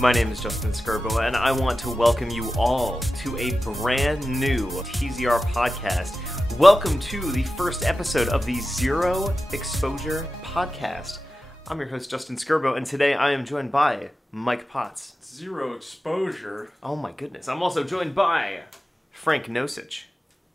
My name is Justin Skirbo, and I want to welcome you all to a brand new TZR podcast. Welcome to the first episode of the Zero Exposure Podcast. I'm your host, Justin Skirbo, and today I am joined by Mike Potts. Zero exposure. Oh my goodness. I'm also joined by Frank Nosich.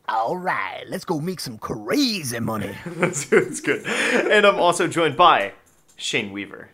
All right, let's go make some crazy money. that's, that's good. And I'm also joined by Shane Weaver.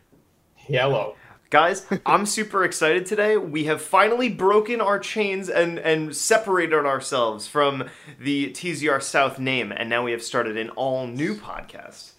Yellow. Guys, I'm super excited today. We have finally broken our chains and, and separated ourselves from the TZR South name, and now we have started an all new podcast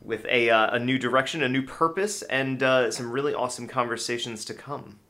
with a, uh, a new direction, a new purpose, and uh, some really awesome conversations to come.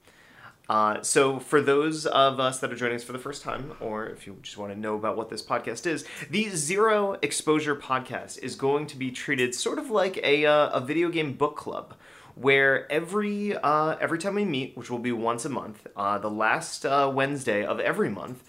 Uh, so, for those of us that are joining us for the first time, or if you just want to know about what this podcast is, the Zero Exposure Podcast is going to be treated sort of like a, uh, a video game book club where every uh, every time we meet, which will be once a month, uh, the last uh, Wednesday of every month,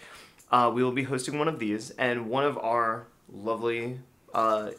uh, we will be hosting one of these, and one of our lovely uh,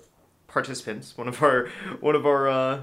participants, one of our one of our uh,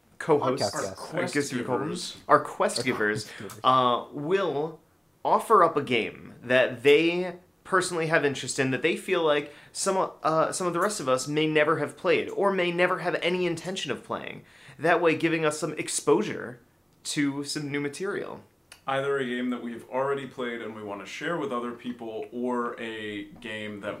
co-hosts, Podcast guests. I guess you call them, givers. our quest givers, uh, will offer up a game that they personally have interest in that they feel like some uh, some of the rest of us may never have played or may never have any intention of playing. That way, giving us some exposure to some new material. Either a game that we've already played and we want to share with other people, or a game that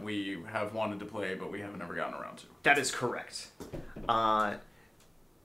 we have wanted to play but we haven't ever gotten around to. That is correct. Uh,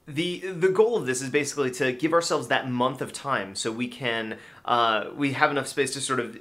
the the goal of this is basically to give ourselves that month of time so we can uh, we have enough space to sort of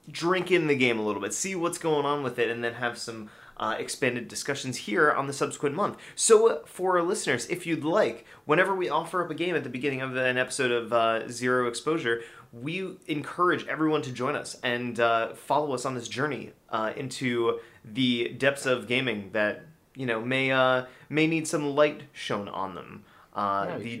drink in the game a little bit, see what's going on with it, and then have some uh, expanded discussions here on the subsequent month. So uh, for our listeners, if you'd like, whenever we offer up a game at the beginning of an episode of uh, Zero Exposure, we encourage everyone to join us and uh, follow us on this journey uh, into the depths of gaming that you know may uh, may need some light shown on them. Uh, the should-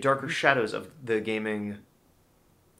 darker shadows of the gaming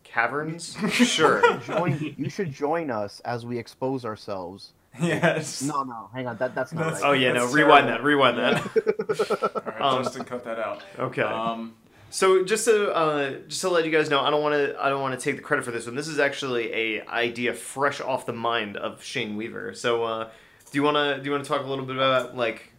caverns. sure. Join, you should join us as we expose ourselves. Yes. No, no, hang on, that that's not That's- Oh right. yeah, no. That's Rewind terrible. that. Rewind that. All right, Um, Justin, cut that out. Okay. Um, So just to uh, just to let you guys know, I don't want to I don't want to take the credit for this one. This is actually a idea fresh off the mind of Shane Weaver. So uh, do you want to do you want to talk a little bit about like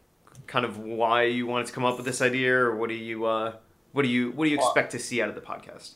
kind of why you wanted to come up with this idea, or what do you uh, what do you what do you expect to see out of the podcast?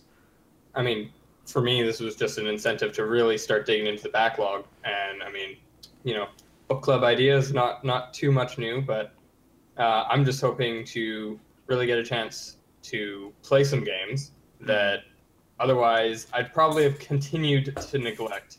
I mean, for me, this was just an incentive to really start digging into the backlog. And I mean, you know, book club ideas not not too much new, but uh, I'm just hoping to really get a chance to play some games that otherwise I'd probably have continued to neglect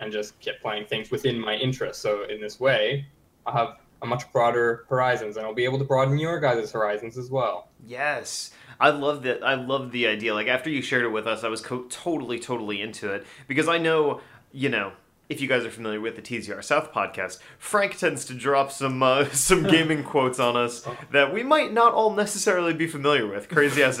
and just kept playing things within my interest. So in this way, I'll have a much broader horizons, and I'll be able to broaden your guys' horizons as well. Yes, I love that. I love the idea. Like after you shared it with us, I was co- totally, totally into it because I know, you know, if you guys are familiar with the TZR South podcast, Frank tends to drop some uh, some gaming quotes on us that we might not all necessarily be familiar with. Crazy as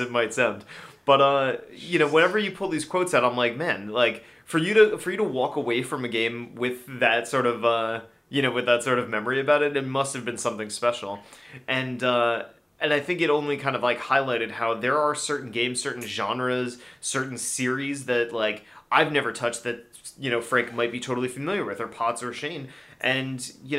it might sound, but uh, you know, whenever you pull these quotes out, I'm like, man, like for you to for you to walk away from a game with that sort of. Uh, you know, with that sort of memory about it, it must have been something special. And uh, and I think it only kind of like highlighted how there are certain games, certain genres, certain series that like I've never touched that you know Frank might be totally familiar with, or Potts or Shane. And you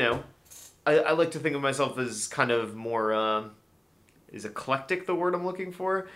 know, I, I like to think of myself as kind of more. Uh, is eclectic the word I'm looking for?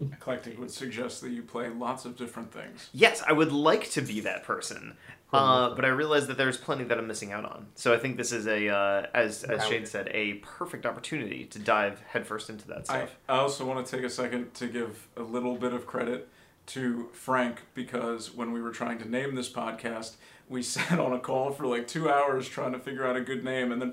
eclectic would suggest that you play lots of different things. Yes, I would like to be that person, uh, but I realize that there's plenty that I'm missing out on. So I think this is a, uh, as as Shane said, a perfect opportunity to dive headfirst into that I, stuff. I also want to take a second to give a little bit of credit to Frank because when we were trying to name this podcast, we sat on a call for like two hours trying to figure out a good name, and then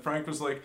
Frank was like,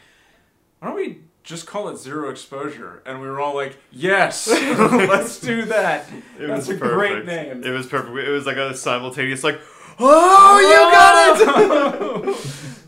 "Why don't we just call it Zero Exposure?" And we were all like, "Yes, let's do that. That's a great name." It was perfect. It was like a simultaneous, like, oh, you got it.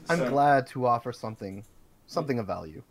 I'm So- glad to offer something, something of value.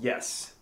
Yes.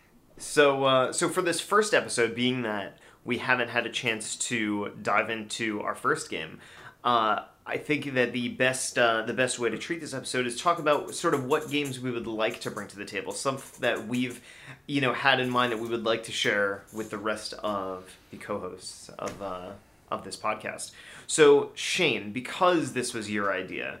So, uh, so for this first episode, being that we haven't had a chance to dive into our first game, uh, I think that the best uh, the best way to treat this episode is talk about sort of what games we would like to bring to the table, some that we've you know had in mind that we would like to share with the rest of the co-hosts of uh, of this podcast. So Shane, because this was your idea,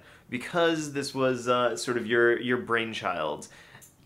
because this was uh, sort of your your brainchild,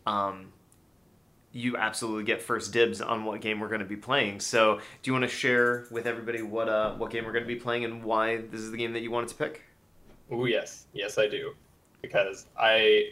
um, you absolutely get first dibs on what game we're going to be playing. So, do you want to share with everybody what uh, what game we're going to be playing and why this is the game that you wanted to pick? Oh yes, yes I do, because I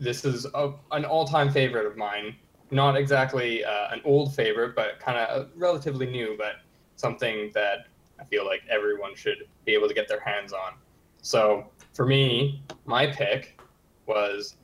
this is a, an all-time favorite of mine. Not exactly uh, an old favorite, but kind of relatively new, but something that I feel like everyone should be able to get their hands on. So for me, my pick was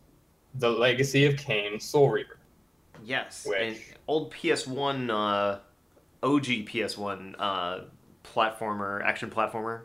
The Legacy of Kain Soul Reaver. Yes, Which- an old PS1, uh, OG PS1 uh, platformer, action platformer.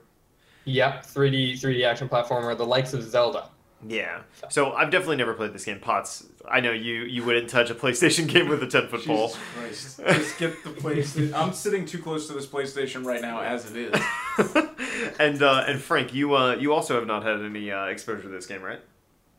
Yep, 3D 3D action platformer, the likes of Zelda. Yeah. So I've definitely never played this game. Potts, I know you you wouldn't touch a PlayStation game with a ten foot pole. Christ. Just get the PlayStation. I'm sitting too close to this PlayStation right now as it is. and uh, and Frank, you uh, you also have not had any uh, exposure to this game, right?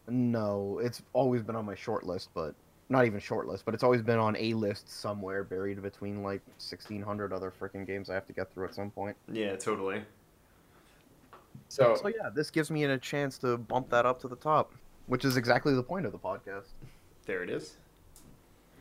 No, it's always been on my short list, but not even short list, but it's always been on a list somewhere, buried between like sixteen hundred other freaking games I have to get through at some point. Yeah, totally. So So yeah, this gives me a chance to bump that up to the top, which is exactly the point of the podcast. There it is.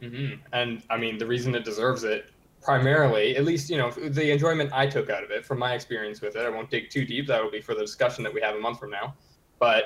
hmm And I mean, the reason it deserves it, primarily, at least you know, the enjoyment I took out of it from my experience with it. I won't dig too deep. That will be for the discussion that we have a month from now. But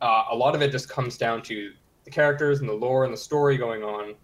uh, a lot of it just comes down to the characters and the lore and the story going on,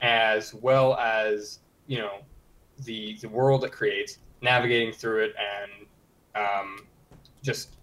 as well as you know, the the world it creates, navigating through it, and um, just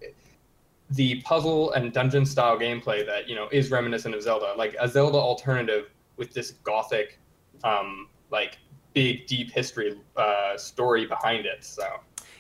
the puzzle and dungeon style gameplay that you know is reminiscent of Zelda, like a Zelda alternative with this gothic, um, like big deep history uh, story behind it. So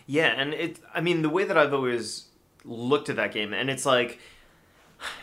Yeah, and it. I mean, the way that I've always looked at that game, and it's like,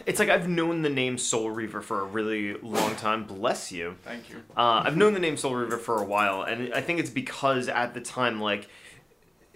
it's like I've known the name Soul Reaver for a really long time. Bless you. Thank you. Uh, I've known the name Soul Reaver for a while, and I think it's because at the time, like,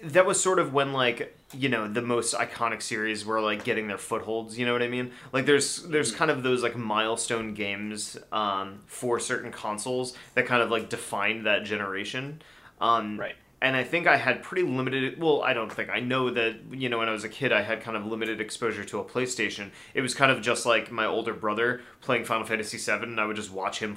that was sort of when, like, you know, the most iconic series were like getting their footholds. You know what I mean? Like, there's there's kind of those like milestone games um, for certain consoles that kind of like defined that generation. Um, Right. And I think I had pretty limited. Well, I don't think I know that. You know, when I was a kid, I had kind of limited exposure to a PlayStation. It was kind of just like my older brother playing Final Fantasy VII, and I would just watch him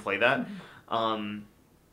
play that. Um,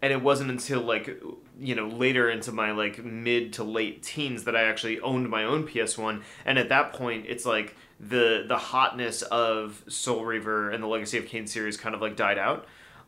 and it wasn't until like you know later into my like mid to late teens that I actually owned my own PS1 and at that point it's like the the hotness of Soul Reaver and the Legacy of Kain series kind of like died out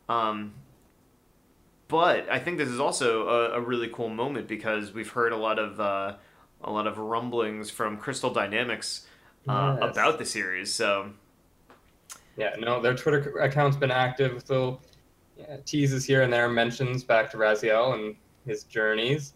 um, but I think this is also a, a really cool moment because we've heard a lot of uh, a lot of rumblings from Crystal Dynamics uh, Yes. about the series so yeah, no, their Twitter account's been active with little yeah, teases here and there, mentions back to Raziel and his journeys.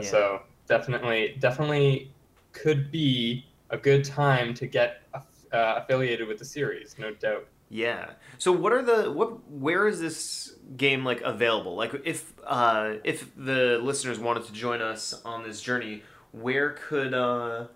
Yeah. So definitely, definitely could be a good time to get uh, affiliated with the series, no doubt. Yeah. So what are the what where is this game like available? Like if uh if the listeners wanted to join us on this journey, where could uh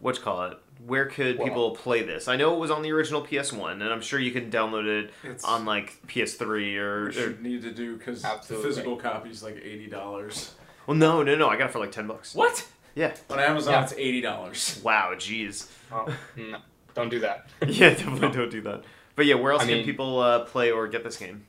what you call it? Where could Well- people play this? I know it was on the original PS1 and I'm sure you can download it It's on like PS3 or, what or you need to do because the physical copy is like eighty dollars. Well no, no, no, I got it for like 10 bucks. What? Yeah. On Amazon, Yeah. it's eighty dollars. Wow, jeez. Oh, no, don't do that. yeah, definitely don't do that. But yeah, where else I can mean- people uh, play or get this game?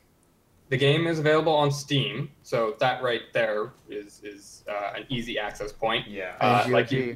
The game is available on Steam, so that right there is is uh, an easy access point. Yeah. Uh, like you-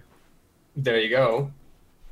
There you go.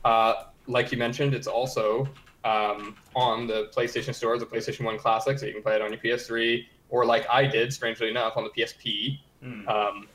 Uh, like you mentioned, it's also um, on the PlayStation Store, the PlayStation 1 Classic, so you can play it on your PS3, or like I did, strangely enough, on the PSP. Hmm. Um,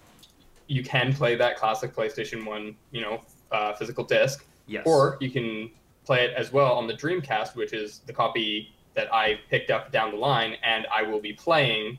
you can play that classic PlayStation 1, you know, uh, physical disc, yes. or you can play it as well on the Dreamcast, which is the copy that I picked up down the line, and I will be playing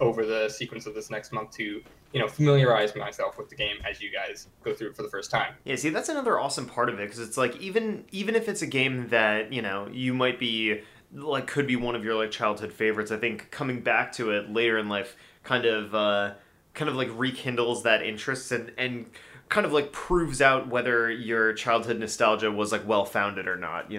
over the sequence of this next month to, you know, familiarize myself with the game as you guys go through it for the first time. Yeah, see, that's another awesome part of it because it's like even even if it's a game that you know you might be like could be one of your like childhood favorites. I think coming back to it later in life kind of uh, kind of like rekindles that interest and and kind of like proves out whether your childhood nostalgia was like well founded or not. You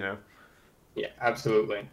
know? Yeah, absolutely.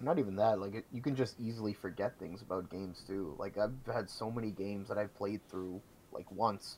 Not even that. Like it, you can just easily forget things about games too. Like I've had so many games that I've played through like once,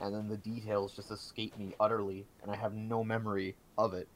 and then the details just escape me utterly, and I have no memory of it.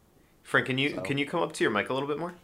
Frank, can you So- can you come up to your mic a little bit more?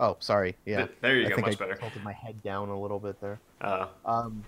Oh, sorry. Yeah, There you I go, think much I better. tilted my head down a little bit there. Uh, Um,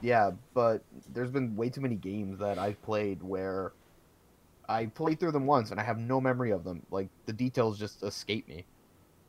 yeah, but there's been way too many games that I've played where I played through them once and I have no memory of them. Like the details just escape me.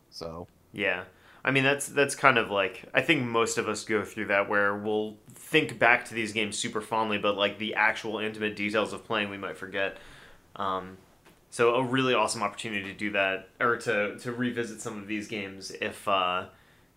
So Yeah. I mean that's that's kind of like I think most of us go through that where we'll think back to these games super fondly, but like the actual intimate details of playing we might forget. Um, so a really awesome opportunity to do that or to to revisit some of these games if uh,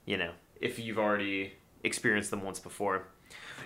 you know if you've already experienced them once before.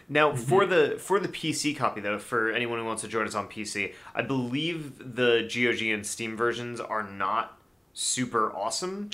Now for the for the PC copy though, for anyone who wants to join us on PC, I believe the GOG and Steam versions are not super awesome.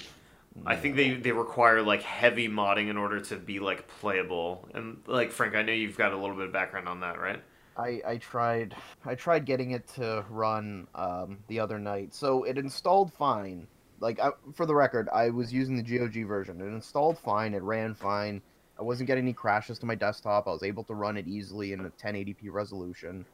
I think they, they require like heavy modding in order to be like playable. And like Frank, I know you've got a little bit of background on that, right? I, I tried I tried getting it to run um, the other night. So it installed fine. Like I, for the record, I was using the GOG version. It installed fine. It ran fine. I wasn't getting any crashes to my desktop. I was able to run it easily in a 1080p resolution.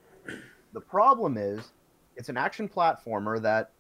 The problem is, it's an action platformer that,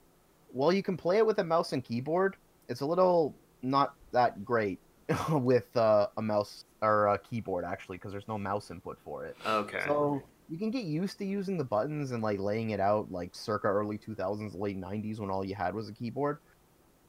while you can play it with a mouse and keyboard, it's a little not that great with uh, a mouse or a keyboard actually, because there's no mouse input for it. Okay. So you can get used to using the buttons and like laying it out like circa early 2000s, late 90s when all you had was a keyboard.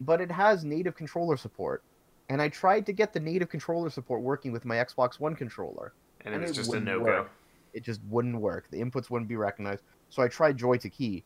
But it has native controller support. And I tried to get the native controller support working with my Xbox One controller. and it was just a no go. It just wouldn't work. The inputs wouldn't be recognized. So I tried JoyToKey.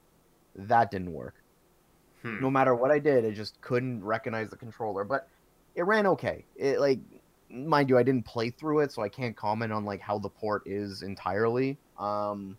That didn't work. Hmm. No matter what I did, it just couldn't recognize the controller. But it ran okay. It like mind you, I didn't play through it, so I can't comment on like how the port is entirely. Um,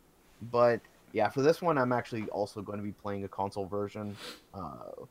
but yeah, for this one, I'm actually also going to be playing a console version. Uh,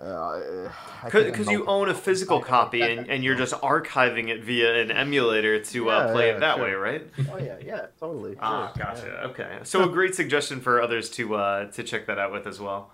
Because I'm you own a physical I- I- copy I- and, and you're just archiving it via an emulator to uh, play yeah, it that sure. way, right? Oh yeah, yeah, totally. Ah, sure, gotcha. yeah. Okay, so a great suggestion for others to uh, to check that out with as well.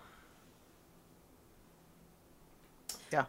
Yeah.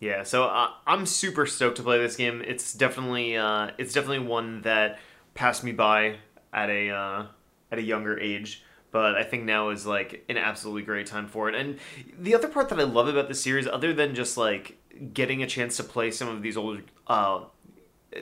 Yeah, so uh, I'm super stoked to play this game. It's definitely uh, it's definitely one that passed me by at a uh, at a younger age, but I think now is like an absolutely great time for it. And the other part that I love about the series, other than just like getting a chance to play some of these old uh,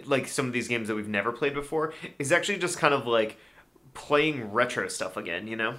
like some of these games that we've never played before, is actually just kind of like playing retro stuff again. You know.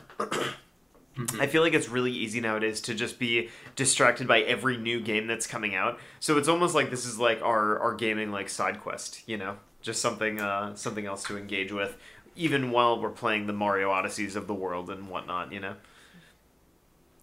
I feel like it's really easy nowadays to just be distracted by every new game that's coming out. So it's almost like this is like our, our gaming like side quest, you know, just something uh, something else to engage with, even while we're playing the Mario Odysseys of the world and whatnot, you know.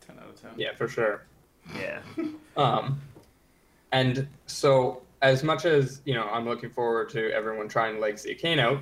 Ten out of ten. Yeah, for sure. Yeah. Um, and so, as much as you know, I'm looking forward to everyone trying Legacy of Kain out.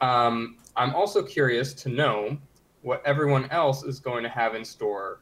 Um, I'm also curious to know what everyone else is going to have in store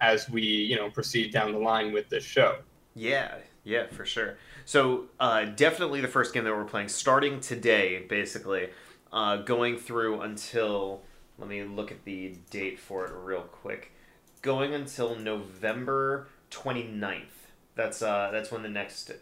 as we, you know, proceed down the line with this show. Yeah, yeah, for sure. So uh, definitely the first game that we're playing, starting today, basically, uh, going through until let me look at the date for it real quick. Going until November 29th. That's uh, that's when the next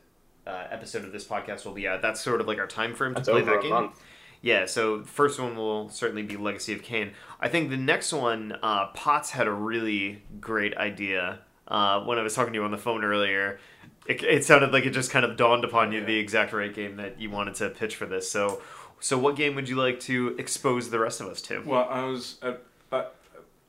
uh, episode of this podcast will be out. That's sort of like our time frame to That's play that game. month. Yeah, so first one will certainly be Legacy of Kain. I think the next one, uh, Potts had a really great idea. Uh, when I was talking to you on the phone earlier, it, it sounded like it just kind of dawned upon you the exact right game that you wanted to pitch for this. So, so what game would you like to expose the rest of us to? Well, I was uh, uh,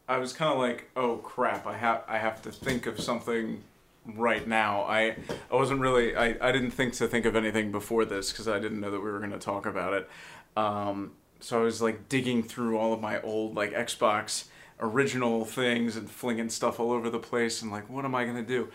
I was kind of like, oh crap, I have I have to think of something right now. I I wasn't really I, I didn't think to think of anything before this because I didn't know that we were going to talk about it. Um, so I was like digging through all of my old like Xbox original things and flinging stuff all over the place and like, what am I going to do?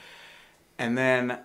And then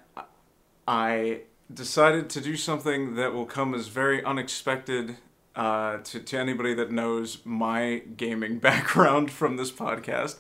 I decided to do something that will come as very unexpected uh, to, to anybody that knows my gaming background from this podcast.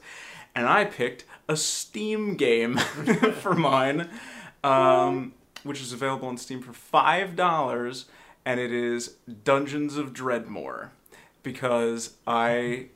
And I picked a Steam game for mine, um, which is available on Steam for $5, and it is Dungeons of Dredmor. Because I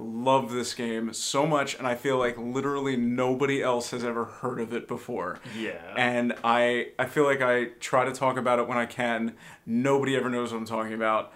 love this game so much, and I feel like literally nobody else has ever heard of it before Yeah. and I I feel like I try to talk about it when I can. Nobody ever knows what I'm talking about.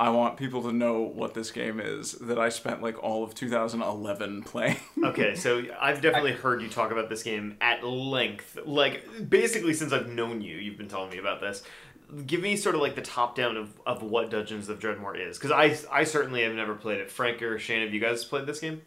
I want people to know what this game is that I spent like all of 2011 playing. Okay, so I've definitely heard you talk about this game at length. Like, basically, since I've known you, you've been telling me about this. Give me sort of like the top down of, of what Dungeons of Dredmor is. Because I, I certainly have never played it. Frank or Shane, have you guys played this game?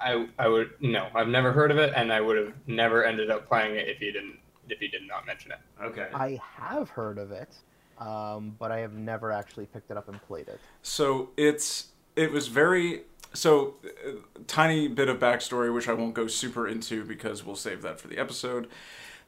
I I would no, I've never heard of it, and I would have never ended up playing it if you didn't if you did not mention it. Okay. I have heard of it, um, but I have never actually picked it up and played it. So it's it was very so uh, tiny bit of backstory which I won't go super into because we'll save that for the episode.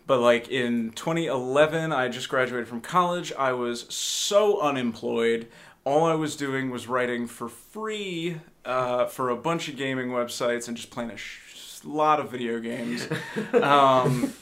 But like in 2011, I just graduated from college. I was so unemployed. All I was doing was writing for free uh, for a bunch of gaming websites and just playing a sh- lot of video games um,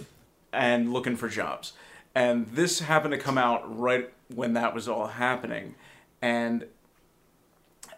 and looking for jobs. And this happened to come out right when that was all happening. And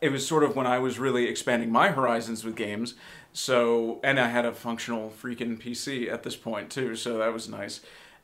it was sort of when I was really expanding my horizons with games. So, and I had a functional freaking PC at this point too, so that was nice.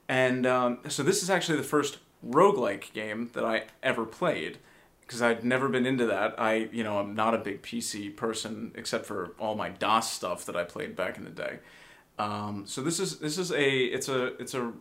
And um, so this is actually the first roguelike game that I ever played because I'd never been into that. I, you know, I'm not a big PC person except for all my DOS stuff that I played back in the day. Um, so this is this is a it's a it's a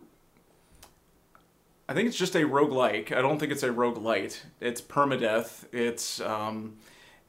I think it's just a roguelike. I don't think it's a roguelite. It's permadeath. It's um,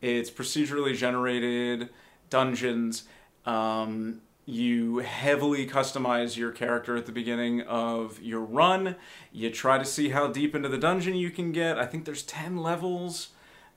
it's procedurally generated dungeons. Um, you heavily customize your character at the beginning of your run. You try to see how deep into the dungeon you can get. I think there's 10 levels.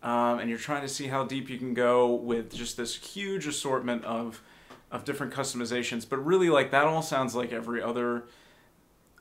Um, and you're trying to see how deep you can go with just this huge assortment of of different customizations. But really, like that all sounds like every other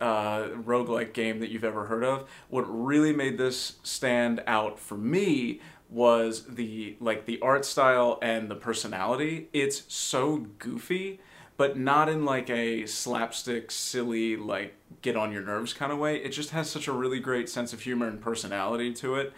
uh, roguelike game that you've ever heard of. What really made this stand out for me was the like the art style and the personality. It's so goofy, but not in like a slapstick, silly, like get on your nerves kind of way. It just has such a really great sense of humor and personality to it.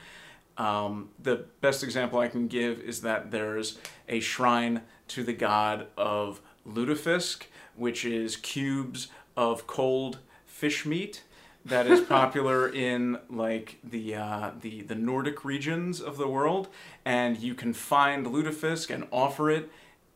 Um, the best example I can give is that there's a shrine to the god of lutefisk, which is cubes of cold fish meat that is popular in like the uh, the the Nordic regions of the world, and you can find lutefisk and offer it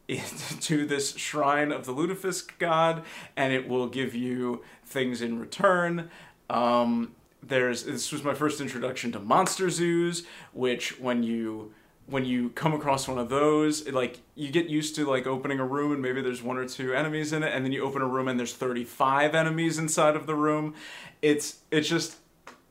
to this shrine of the lutefisk god, and it will give you things in return. Um, there's this was my first introduction to monster zoos, which when you when you come across one of those, it, like you get used to like opening a room and maybe there's one or two enemies in it, and then you open a room and there's 35 enemies inside of the room. It's it's just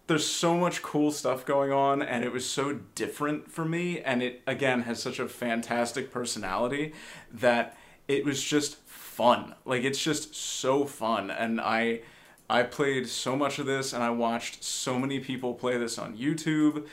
there's so much cool stuff going on, and it was so different for me, and it again has such a fantastic personality that it was just fun. Like it's just so fun, and I. I played so much of this and I watched so many people play this on YouTube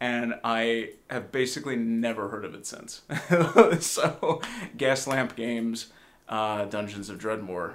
and I have basically never heard of it since. so, Gaslamp Games, uh, Dungeons of Dredmor.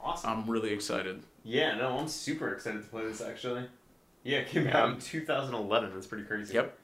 Awesome. I'm really excited. Yeah, no, I'm super excited to play this actually. Yeah, it came Yeah. out in 2011. That's pretty crazy. Yep.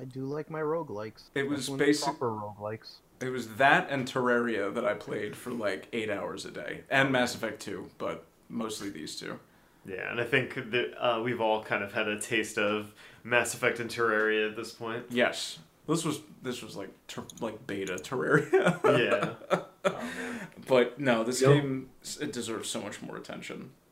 I do like my roguelikes. It was Especially basic- proper roguelikes. It was that and Terraria that I played for like eight hours a day, and Mass Effect 2, but mostly these two. Yeah, and I think that uh, we've all kind of had a taste of Mass Effect and Terraria at this point. Yes, this was this was like ter- like beta Terraria. Yeah. oh, but no, this Yep. game it deserves so much more attention.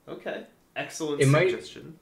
Okay. Excellent It might- suggestion.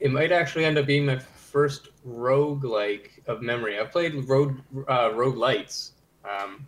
It might actually end up being my first roguelike of memory. I've played rogue uh, roguelites. Um,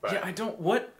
but Yeah, I don't. What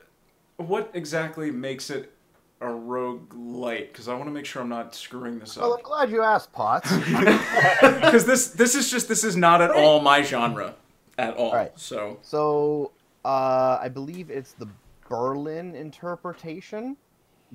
what exactly makes it a rogue light? Because I want to make sure I'm not screwing this up. Well. I'm glad you asked, Potts. Because this this is just this is not at all my genre at all. Alright. So so, uh, I believe it's the Berlin interpretation,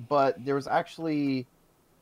but there was actually,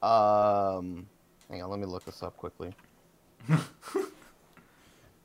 um, hang on, let me look this up quickly. it's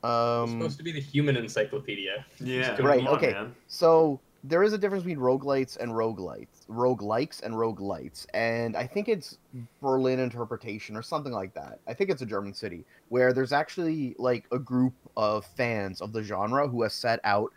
um, supposed to be the human encyclopedia. Yeah. Come Right, on, okay. man. So there is a difference between roguelites and roguelites, roguelikes and roguelites, and I think it's Berlin interpretation or something like that. I think it's a German city where there's actually like a group of fans of the genre who has set out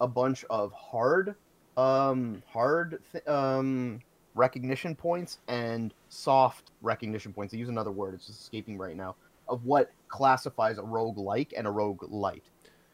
a bunch of hard, um, hard, um, recognition points and soft recognition points. I use another word; it's just escaping right now. of what classifies a rogue like and a rogue light.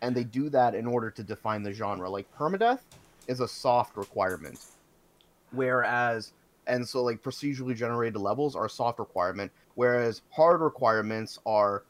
And they do that in order to define the genre. Like permadeath is a soft requirement. Whereas and so like procedurally generated levels are a soft requirement, whereas hard requirements are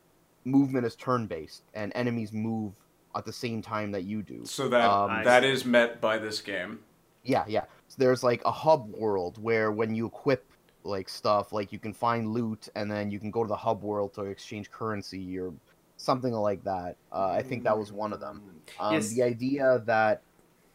movement is turn based and enemies move at the same time that you do. So that Um, that is met by this game. Yeah, yeah. So there's like a hub world where when you equip like stuff, like you can find loot and then you can go to the hub world to exchange currency or something like that. Uh, I think that was one of them. Um, Yes. The idea that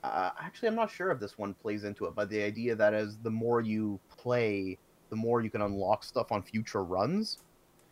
uh, actually I'm not sure if this one plays into it, but the idea that as the more you play, the more you can unlock stuff on future runs.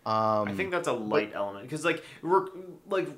Um, I think that's a light element because, like, we're like,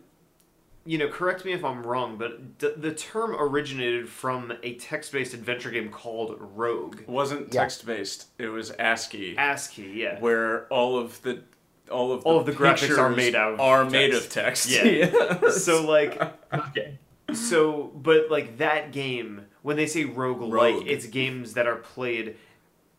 you know, correct me if I'm wrong, but d- the term originated from a text-based adventure game called Rogue. It wasn't Yeah. text based. It was ASCII, ASCII, yeah. where all of the all of All of the graphics are made out of are text. made of text. Yeah. Yes. So like, Okay. So but like that game, when they say rogue like, Rogue. it's games that are played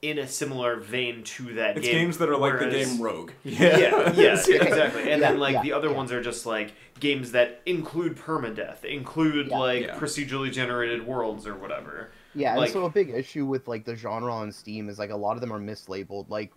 in a similar vein to that it's game. games that are like the whereas- game Rogue. Yeah, yeah, exactly. And Yeah, then like yeah, the other yeah. ones are just like games that include permadeath, include Yeah. like Yeah. procedurally generated worlds or whatever. Yeah, Like- and so a big issue with like the genre on Steam is like a lot of them are mislabeled. Like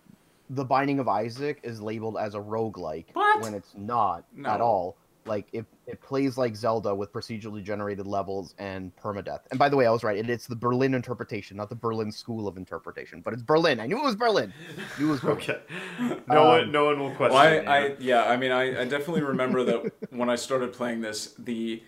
The Binding of Isaac is labeled as a roguelike What? when it's not No. at all. Like it, it plays like Zelda with procedurally generated levels and permadeath. And by the way, I was right. It, it's the Berlin interpretation, not the Berlin School of Interpretation. But it's Berlin. I knew it was Berlin. I knew it was Berlin. Okay. No Um, one, no one will question. Well, I, I yeah, I mean, I, I definitely remember that when I started playing this, the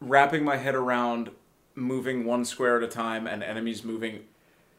wrapping my head around moving one square at a time and enemies moving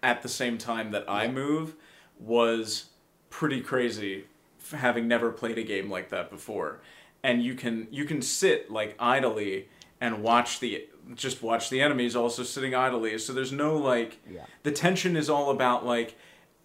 at the same time that I move was pretty crazy, having never played a game like that before. And you can you can sit like idly and watch the just watch the enemies also sitting idly. So there's no like Yeah. the tension is all about like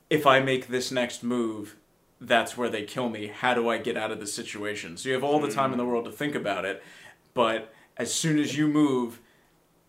if I make this next move, that's where they kill me. How do I get out of the situation? So you have all the time in the mm. world to think about it, but as soon as you move,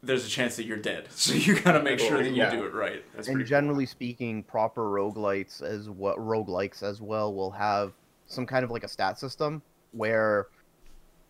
there's a chance that you're dead. So you gotta make sure that you Yeah. do it right. That's and pretty generally speaking, proper roguelites as well roguelikes as well will have some kind of like a stat system where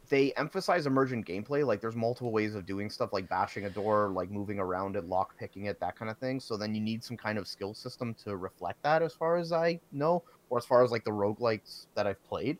they emphasize emergent gameplay. Like there's multiple ways of doing stuff like bashing a door, like moving around it, lock picking it, that kind of thing. So then you need some kind of skill system to reflect that as far as I know, or as far as like the roguelikes that I've played.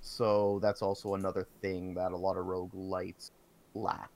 So that's also another thing that a lot of roguelites lack.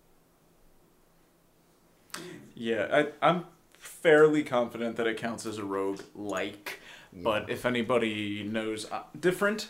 Yeah, I, I'm fairly confident that it counts as a rogue like. But if anybody knows uh, different,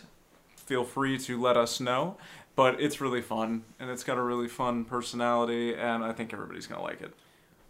feel free to let us know. But it's really fun, and it's got a really fun personality, and I think everybody's gonna like it.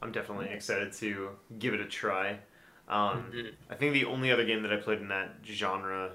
I'm definitely excited to give it a try. Um, Mhm. I think the only other game that I played in that genre,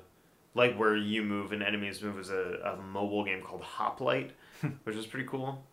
like where you move and enemies move, was a, a mobile game called Hoplite, which was pretty cool.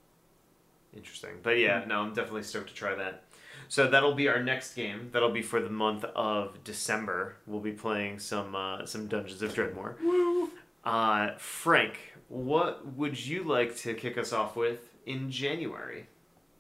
Interesting. But yeah, no, I'm definitely stoked to try that. So that'll be our next game. That'll be for the month of December. We'll be playing some uh, some Dungeons of Dredmor. Woo! Uh, Frank, what would you like to kick us off with in January?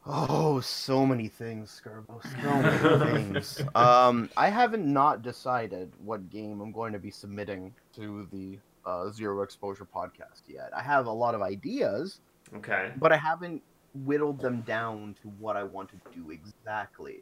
Oh, so many things, Skirbo. So many things. Um, I haven't not decided what game I'm going to be submitting to the uh, Zero Exposure podcast yet. I have a lot of ideas, Okay. but I haven't whittled them down to what I want to do exactly.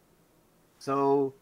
So,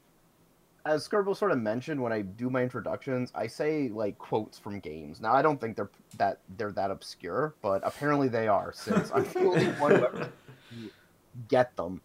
as Skirbo sort of mentioned when I do my introductions, I say like quotes from games. Now, I don't think they're that they're that obscure, but apparently they are, since I'm the only one who get them.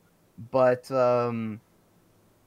But um,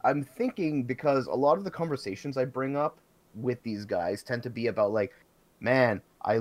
I'm thinking because a lot of the conversations I bring up with these guys tend to be about like, man, I,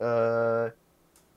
uh,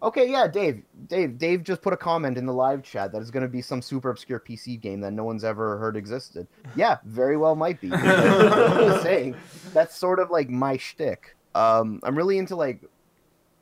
okay, yeah, Dave, Dave, Dave just put a comment in the live chat that it's going to be some super obscure PC game that no one's ever heard existed. Yeah, very well might be. I'm just saying that's sort of like my shtick. Um, I'm really into like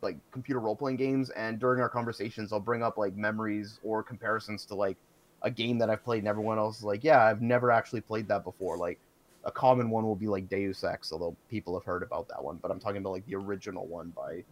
like computer role playing games, and during our conversations, I'll bring up like memories or comparisons to like a game that I've played, and everyone else is like, "Yeah, I've never actually played that before." Like a common one will be like Deus Ex, although people have heard about that one, but I'm talking about like the original one by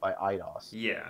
by Eidos. Yeah.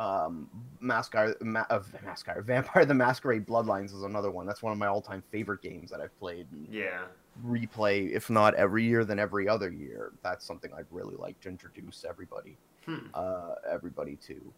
Um, Masquerade, Ma- uh, Masquerade, Vampire the Masquerade Bloodlines is another one. That's one of my all time favorite games that I've played. And Yeah. replay, if not every year, then every other year. That's something I'd really like to introduce everybody, Hmm. uh, everybody to,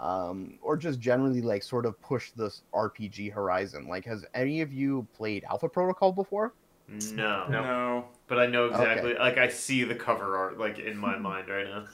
um, or just generally like sort of push this RPG horizon. Like, has any of you played Alpha Protocol before? No, No. but I know exactly. Like I see the cover art like in my mind right now.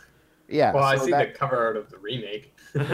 Yeah. Well, I see that the cover art of the remake. was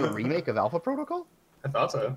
a remake of Alpha Protocol. I thought so.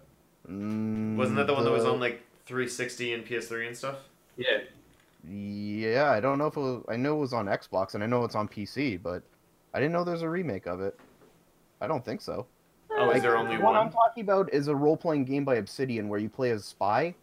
Mm, Wasn't that the one that was on like 360 and PS3 and stuff? Yeah. Yeah, I don't know if it was. I know it was on Xbox, and I know it's on PC, but I didn't know there's a remake of it. I don't think so. Oh, is there only one? what I'm talking about is a role-playing game by Obsidian where you play as spy.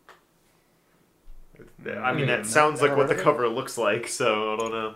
I mean, that Hmm, sounds like what the heard of it. cover looks like. So I don't know.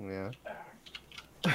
Yeah.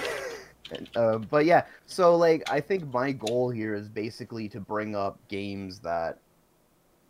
Uh, but yeah, so like I think my goal here is basically to bring up games that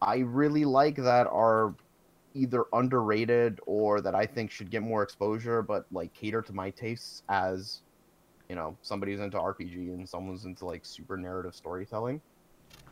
I really like that are either underrated or that I think should get more exposure, but like cater to my tastes as you know somebody's into RPG and someone's into like super narrative storytelling.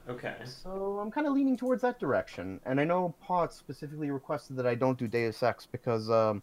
Okay. So I'm kind of leaning towards that direction. And I know Pot specifically requested that I don't do Deus Ex because um,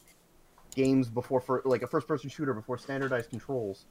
games before for like a first-person shooter before standardized controls,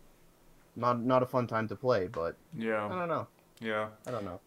not not a fun time to play. But yeah, I don't know. Yeah. I don't know.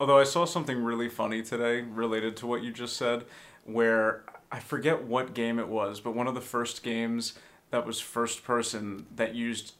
Although I saw something really funny today related to what you just said, where I forget what game it was, but one of the first games that was first person that used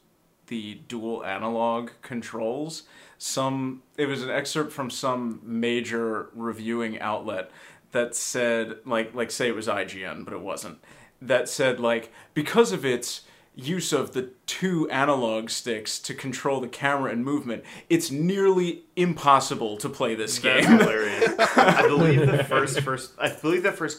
the dual analog controls. Some it was an excerpt from some major reviewing outlet that said like like say it was IGN, but it wasn't. That said like because of its use of the two analog sticks to control the camera and movement, it's nearly impossible to play this That's game. hilarious. I believe the first first I believe the first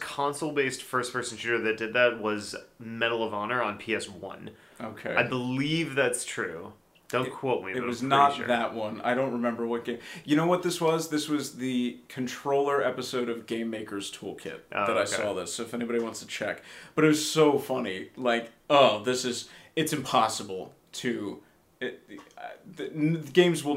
console based first person shooter that did that was Medal of Honor on PS1. okay. I believe that's true. Don't quote me. It was not sure. that one. I don't remember what game. You know what this was? This was the controller episode of Game Maker's Toolkit Oh, that I okay. saw this. So if anybody wants to check, but it was so funny. Like, oh, this is it's impossible to. It, uh, the, n- games will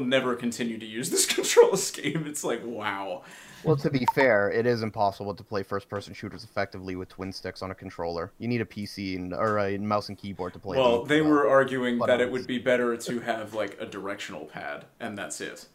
never continue to use this control scheme. It's like wow. Well, to be fair, it is impossible to play first-person shooters effectively with twin sticks on a controller. You need a PC and or a mouse and keyboard to play. Well, they were arguing But that it would be better to have like a directional pad, and that's it.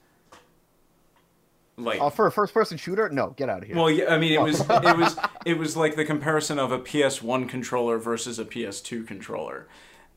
Like Oh, for a first-person shooter, no, get out of here. Well, yeah, I mean, it was it was it was like the comparison of a PS1 controller versus a PS2 controller.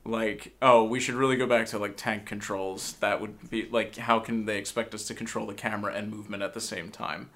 Like, oh, we should really go back to like tank controls. That would be like, how can they expect us to control the camera and movement at the same time?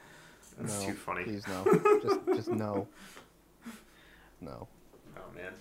That's no, too funny. Please no, just just no, no. Oh man.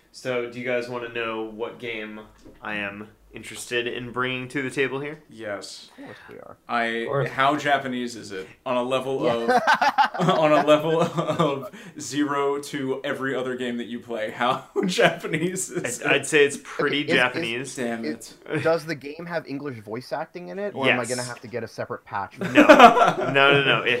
So, do you guys want to know what game I am interested in bringing to the table here? Yes, Of course we are. I. course. How Japanese is it on a level of on a level of zero to every other game that you play? How Japanese is I'd, I'd say it's pretty Okay, is- is- Japanese. Damn It- it! Does the game have English voice acting in it, or am I Yes. gonna have to get a separate patch? No, no, no, no. It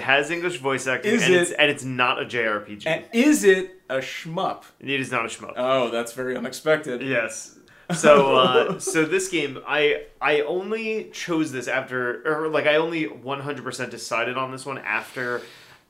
has English voice acting, Is and, it- it's, and it's not a JRPG. And is it a shmup? it is not a shmup. Oh, that's very unexpected. Yes. So, uh, so this game, I I only chose this after, or like I only 100% decided on this one after,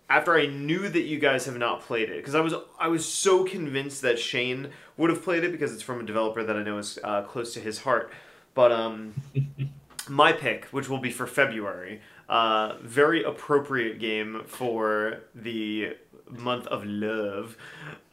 after I knew that you guys have not played it, because I was I was so convinced that Shane would have played it because it's from a developer that I know is uh, close to his heart. But um, my pick, which will be for February, uh, very appropriate game for the month of love.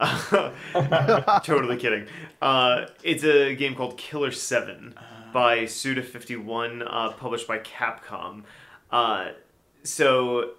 totally kidding. Uh, it's a game called Killer 7 by Suda51, uh, published by Capcom. Uh, so,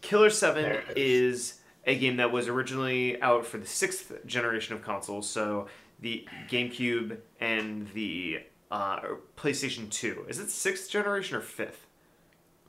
Killer 7 is. it is a game that was originally out for the sixth generation of consoles, so the GameCube and the uh, PlayStation 2. Is it sixth generation or fifth?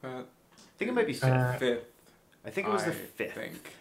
Uh, I think it might be fifth. Uh, fifth. I think it was the fifth. think.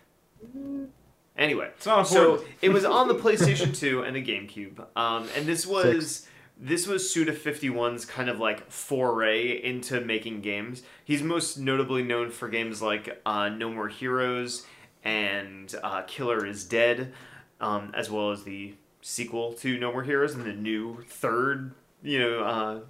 Anyway, It's not so it was on the PlayStation 2 and the GameCube, um, and this was this was Suda 51's kind of like foray into making games. He's most notably known for games like uh, No More Heroes and uh, Killer Is Dead, um, as well as the sequel to No More Heroes and the new third, you know, uh,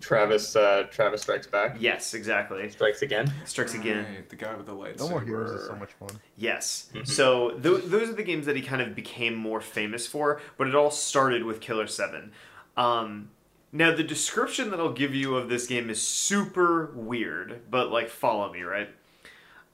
Travis uh, Travis strikes back. Yes, exactly. Strikes again. Strikes again. Right, the guy with the lightsaber. No More Heroes is so much fun. Yes. Mhm. So th- those are the games that he kind of became more famous for, but it all started with Killer 7. Um, now, the description that I'll give you of this game is super weird, but like, follow me, right?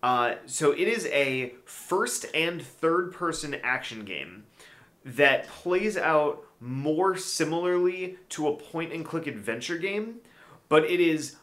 Uh, so it is a first and third person action game that plays out more similarly to a point and click adventure game, but it is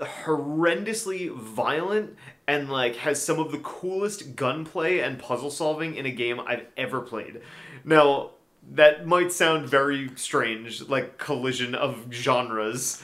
horrendously violent and like has some of the coolest gunplay and puzzle solving in a game I've ever played. Now, that might sound very strange, like collision of genres.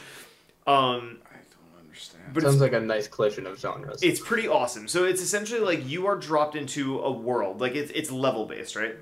Um, I don't understand. But Sounds like a nice collision of genres. it's pretty awesome. So it's essentially like you are dropped into a world, like it's it's level based, right?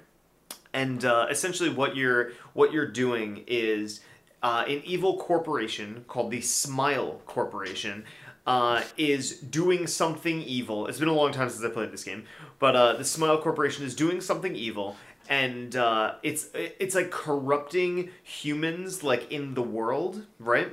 And uh, essentially, what you're what you're doing is uh, an evil corporation called the Smile Corporation uh, is doing something evil. It's been a long time since I played this game, but uh, the Smile Corporation is doing something evil, and uh, it's it's like corrupting humans, like in the world, right?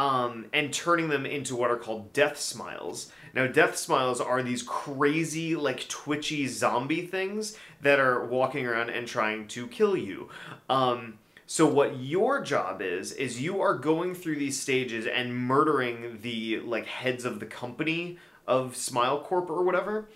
um, and turning them into what are called death smiles. Now, death smiles are these crazy, like twitchy zombie things that are walking around and trying to kill you. Um, so, what your job is is you are going through these stages and murdering the like heads of the company of Smile Corp or whatever.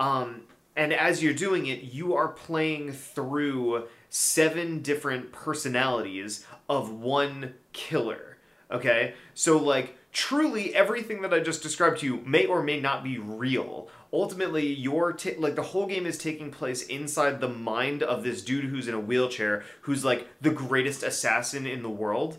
Um, and as you're doing it, you are playing through seven different personalities of one killer. Okay? So, like, truly everything that I just described to you may or may not be real. Ultimately, your ta- like the whole game is taking place inside the mind of this dude who's in a wheelchair, who's like the greatest assassin in the world.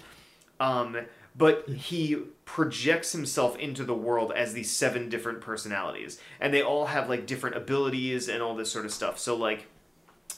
Um, but he projects himself into the world as these seven different personalities, and they all have like different abilities and all this sort of stuff. So, like,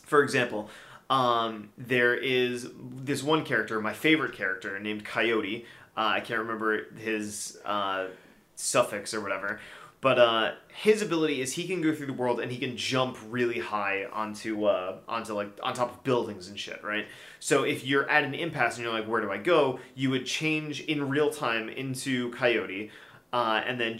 for example, um, there is this one character, my favorite character, named Coyote. Uh, I can't remember his uh, suffix or whatever, but uh, his ability is he can go through the world and he can jump really high onto uh, onto like on top of buildings and shit, right? So if you're at an impasse and you're like, where do I go? You would change in real time into Coyote, uh, and then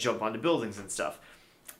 jump onto buildings and stuff.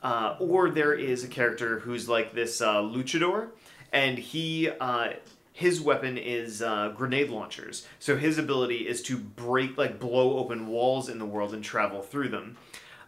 Uh, or there is a character who's like this uh, luchador, and he uh, his weapon is uh, grenade launchers. So his ability is to break like blow open walls in the world and travel through them.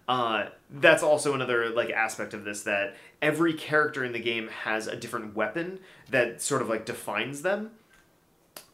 Uh, that's also another like aspect of this that every character in the game has a different weapon that sort of like defines them.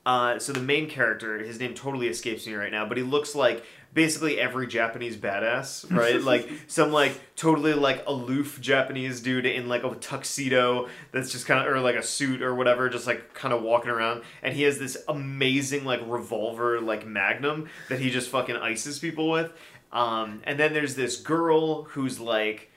Uh, so the main character, his name totally escapes me right now, but he looks like basically every Japanese badass, right? like some like totally like aloof Japanese dude in like a tuxedo that's just kind of or like a suit or whatever, just like kind of walking around, and he has this amazing like revolver like Magnum that he just fucking ices people with. Um, and then there's this girl who's like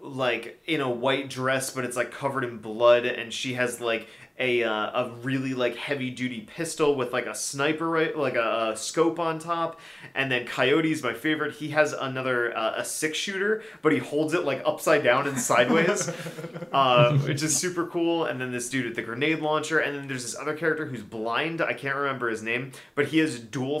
like in a white dress but it's like covered in blood and she has like a uh, a really like heavy duty pistol with like a sniper right like a, a scope on top. And then coyote's my favorite. He has another uh, a six shooter but he holds it like upside down and sideways uh, which is super cool. And then this dude with the grenade launcher. And then there's this other character who's blind. I can't remember his name but he has dual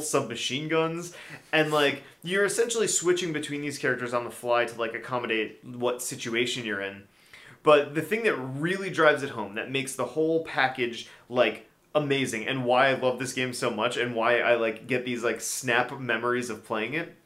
submachine guns. And like you're essentially switching between these characters on the fly to like accommodate what situation you're in but the thing that really drives it home, that makes the whole package like amazing, and why I love this game so much, and why I like get these like snap memories of playing it,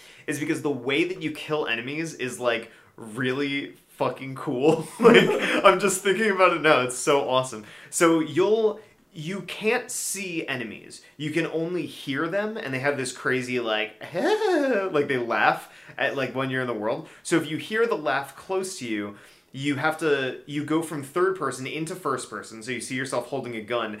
is because the way that you kill enemies is like really fucking cool. like I'm just thinking about it now. It's so awesome. So you'll you can't see enemies. You can only hear them, and they have this crazy like like they laugh at like when you're in the world. So if you hear the laugh close to you, you have to you go from third person into first person so you see yourself holding a gun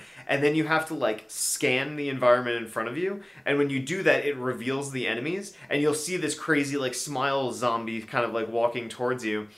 and then you have to like scan the environment in front of you and when you do that it reveals the enemies and you'll see this crazy like smile zombie kind of like walking towards you.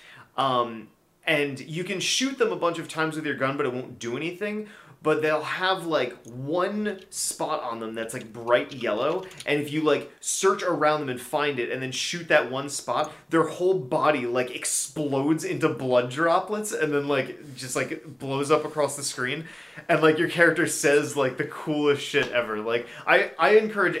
Um, and you can shoot them a bunch of times with your gun but it won't do anything but they'll have like one spot on them that's like bright yellow, and if you like search around them and find it, and then shoot that one spot, their whole body like explodes into blood droplets, and then like just like blows up across the screen, and like your character says like the coolest shit ever. Like I I encourage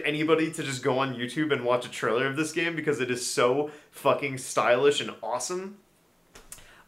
anybody to just go on YouTube and watch a trailer of this game because it is so fucking stylish and awesome.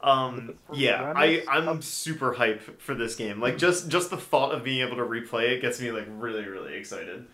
Um, yeah, I I'm super hype for this game. Like just just the thought of being able to replay it gets me like really really excited.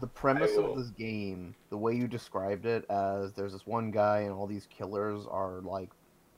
The premise of this game, the way you described it, as there's this one guy and all these killers are like,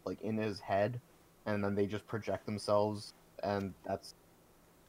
like in his head, and then they just project themselves, and that's.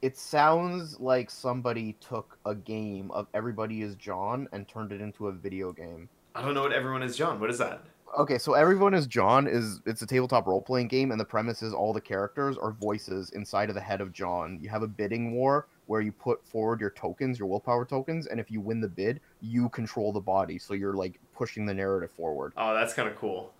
It sounds like somebody took a game of Everybody is John and turned it into a video game. I don't know what everyone is, John. What is that? Okay, so Everyone is John is it's a tabletop role playing game, and the premise is all the characters are voices inside of the head of John. You have a bidding war where you put forward your tokens, your willpower tokens, and if you win the bid, you control the body. So you're like pushing the narrative forward. Oh, that's kind of cool.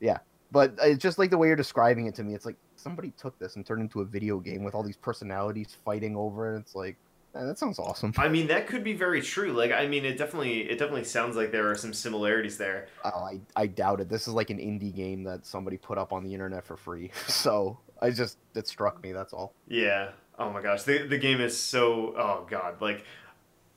Yeah, but it's just like the way you're describing it to me. It's like somebody took this and turned it into a video game with all these personalities fighting over it. It's like that sounds awesome. I mean, that could be very true. Like, I mean, it definitely it definitely sounds like there are some similarities there. Oh, I I doubt it. This is like an indie game that somebody put up on the internet for free. So I just it struck me. That's all. Yeah. Oh my gosh, the the game is so. Oh god, like.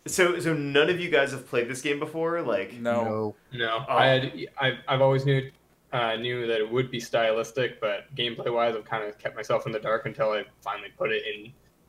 So so none of you guys have played this game before, like. No. No, Oh. I had I've, I've always knew uh, knew that it would be stylistic, but gameplay wise, I've kind of kept myself in the dark until I finally put it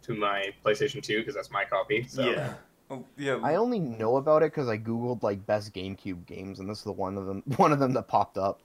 into my PlayStation 2 because that's my copy. So. Yeah. Well, yeah. I only know about it because I googled like best GameCube games, and this is the one of them. One of them that popped up.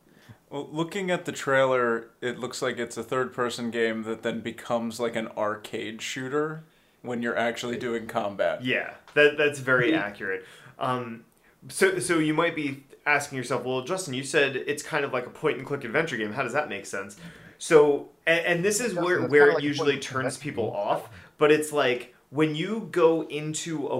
Well, looking at the trailer, it looks like it's a third-person game that then becomes like an arcade shooter when you're actually doing combat. Yeah, that that's very accurate. Um, so so you might be asking yourself, well, Justin, you said it's kind of like a point and click adventure game. How does that make sense? So and, and this is Justin, where where it like usually turns people game. off, but it's like when you go into a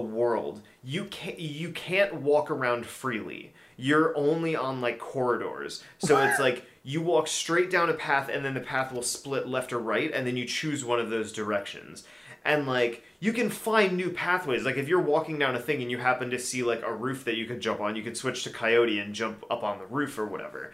world, you can't you can't walk around freely. You're only on like corridors. So it's like you walk straight down a path and then the path will split left or right and then you choose one of those directions. And like you can find new pathways. Like if you're walking down a thing and you happen to see like a roof that you could jump on, you could switch to coyote and jump up on the roof or whatever.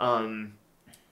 Um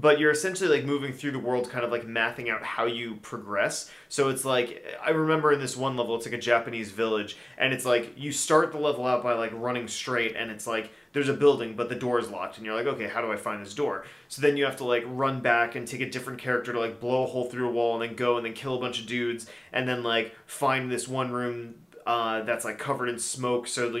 but you're essentially like moving through the world kind of like mapping out how you progress. So it's like i remember in this one level it's like a japanese village and it's like you start the level out by like running straight and it's like there's a building but the door is locked and you're like okay how do i find this door? So then you have to like run back and take a different character to like blow a hole through a wall and then go and then kill a bunch of dudes and then like find this one room uh, that's like covered in smoke, so that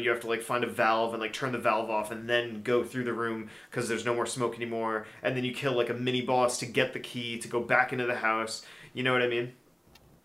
you have to like find a valve and like turn the valve off and then go through the room because there's no more smoke anymore. And then you kill like a mini boss to get the key to go back into the house. You know what I mean?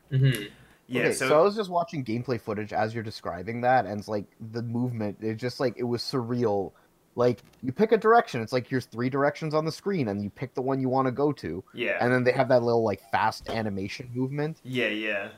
hmm Yeah. okay, so, so, I was just watching gameplay footage as you're describing that, and it's like the movement. It just like it was surreal. Like you pick a direction, it's like here's three directions on the screen, and you pick the one you want to go to, yeah, and then they have that little like fast animation movement. yeah, yeah.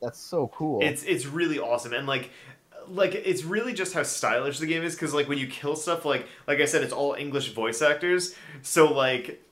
That's so cool. It's it's really awesome and like like it's really just how stylish the game is because like when you kill stuff like like I said it's all English voice actors so like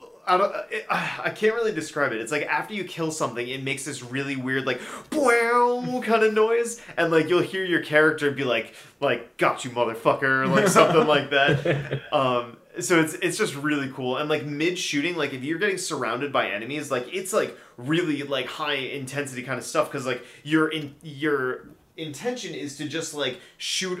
I don't it, I can't really describe it it's like after you kill something it makes this really weird like wow kind of noise and like you'll hear your character be like like got you motherfucker like something like that um so it's it's just really cool. And like mid shooting like if you're getting surrounded by enemies like it's like really like high intensity kind of stuff because like your in your intention is to just like shoot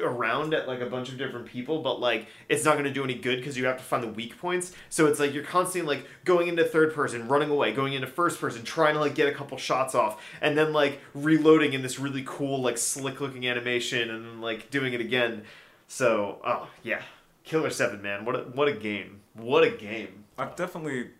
around at like a bunch of different people but like it's not going to do any good because you have to find the weak points. So it's like you're constantly like going into third person running away going into first person trying to like get a couple shots off and then like reloading in this really cool like slick looking animation and like doing it again. So oh yeah Killer Seven, man, what a what a game! What a game! I've definitely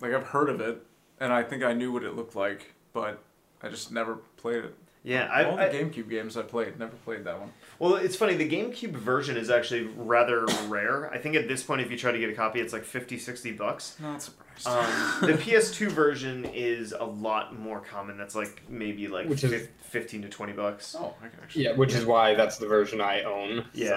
like I've heard of it, and I think I knew what it looked like, but I just never played it. Yeah, I, All I the GameCube games I played, never played that one. Well, it's funny. The GameCube version is actually rather rare. I think at this point, if you try to get a copy, it's like 50, 60 bucks. Not surprised. Um, the PS2 version is a lot more common. That's like maybe like Which is- fifteen to twenty bucks. oh, I can actually. Yeah, which is why that's the version I own. Yeah,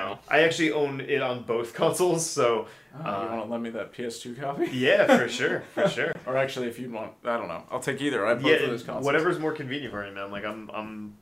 So. I actually own it on both consoles, so Oh, Uh, you want to lend me that PS2 copy? yeah, for sure, for sure. Or actually, if you'd want, I don't know. I'll take either. I have both yeah, of those consoles. whatever's more convenient for you, man. Like I'm, I'm,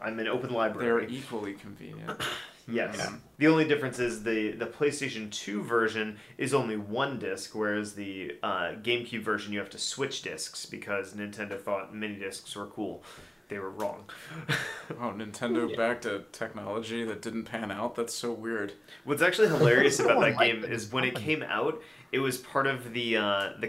I'm an open library. They're equally convenient. Yes. Yeah. The only difference is the the PlayStation 2 version is only one disc, whereas the uh, GameCube version you have to switch discs because Nintendo thought mini discs were cool. They were wrong. Oh, Nintendo Yeah. back to technology that didn't pan out. That's so weird. What's actually hilarious about that game is when it came out, it was part of the uh, the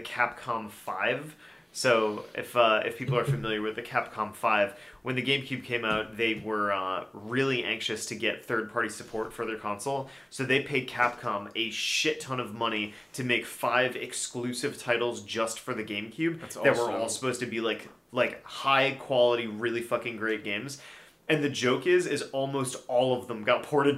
Capcom Five. So if uh, if people are familiar with the Capcom Five, when the GameCube came out, they were uh, really anxious to get third party support for their console. So they paid Capcom a shit ton of money to make five exclusive titles just for the GameCube That's that were all supposed to be like like high quality, really fucking great games. And the joke is, is almost all of them got ported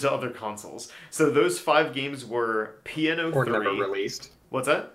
to other consoles. So those five games were P.N.03. never released. What's that?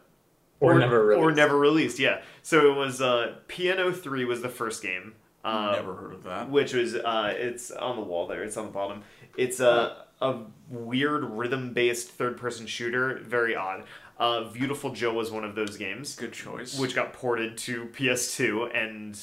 Or, never released. Or never released. Yeah. So it was uh, P.N.03 was the first game. Uh, Never heard of that. Which was uh, it's on the wall there. It's on the bottom. It's a a weird rhythm based third person shooter. Very odd. Uh, Viewtiful Joe was one of those games Good choice. which got ported to PS2 and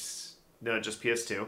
no, just PS2.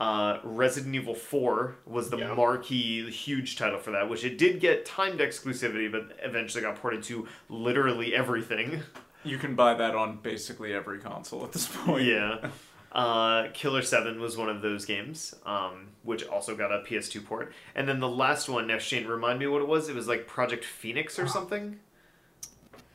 Uh, Resident Evil 4 was the Yeah. marquee, huge title for that, which it did get timed exclusivity, but eventually got ported to literally everything. you can buy that on basically every console at this point. yeah. Uh, Killer 7 was one of those games, um, which also got a PS2 port. And then the last one, now Shane, remind me what it was. It was like Project Phoenix or something?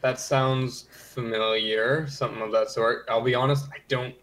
That sounds familiar, something of that sort. I'll be honest, I don't,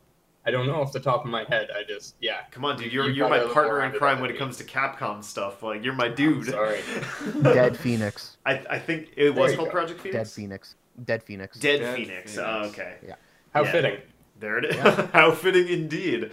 I don't know off the top of my head. I just, yeah. Come on, dude, you're, You you're my partner more in crime when it comes to Capcom stuff. Like, you're my dude. sorry. Dead Phoenix. I, I think it was called go. Project Phoenix. Dead Phoenix. Dead Phoenix. Dead, Dead Phoenix. Phoenix. Oh, okay. Yeah. How Yeah. fitting. There it is. Yeah. How fitting indeed.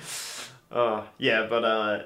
Uh, yeah, but uh,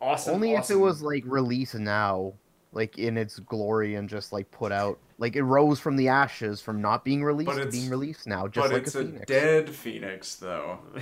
awesome. Only awesome. if it was like released now, like in its glory, and just like put out, like it rose from the ashes from not being released But to being released now, just but like it's a a, phoenix. dead phoenix, though.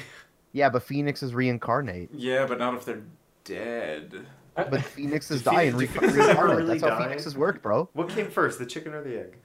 Yeah, but Phoenix is reincarnate. Yeah, but not if they're dead. But Phoenix is Do dying, re- do Phoenix ever reincarnate. really That's how die? Phoenixes work, bro. What came first, the chicken or the egg?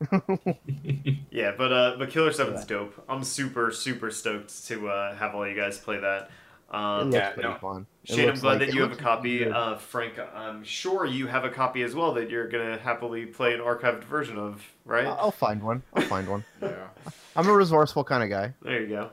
Yeah, but uh, but Killer Seven's dope. I'm super super stoked to uh, have all you guys play that. It Um, Yeah, no. fun. It Shane, I'm glad like- that you have a copy. good. Uh, Frank, I'm sure you have a copy as well that you're gonna happily play an archived version of, right? I'll find one. I'll find one. Yeah. I'm a resourceful kind of guy. There you go.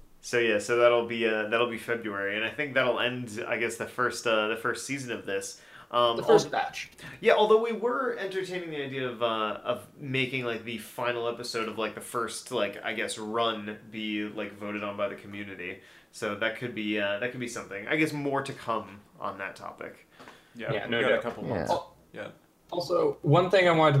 So yeah, so that'll be uh, that'll be February, and I think that'll end. I guess the first uh, the first season of this. Um, The first al- batch. yeah, although we were entertaining the idea of uh, of making like the final episode of like the first like I guess run be like voted on by the community. So that could be uh, that could be something. I guess more to come on that topic. Yeah, Yeah, no got a doubt. couple Yeah. Yeah. Also, one thing I wanted to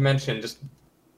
mention, just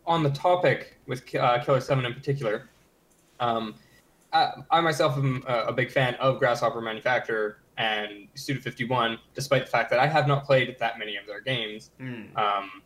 on the topic with uh, Killer Seven in particular, um, I, I myself am a, a big fan of Grasshopper Manufacture and Studio Fifty One, despite the fact that I have not played that many of their games. Mm. Um,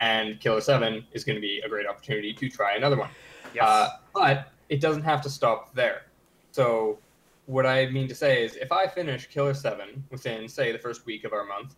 and Killer Seven is going to be a great opportunity to try another one. Yes. Uh, but it doesn't have to stop there. So, what I mean to say is, if I finish Killer 7 within, say, the first week of our month,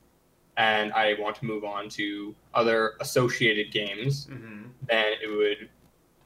and I want to move on to other associated games, hmm then it would,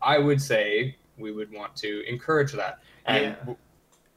I would say, we would want to encourage that. And Yeah.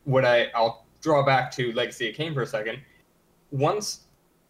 what I, I'll draw back to Legacy of Kain for a second. Once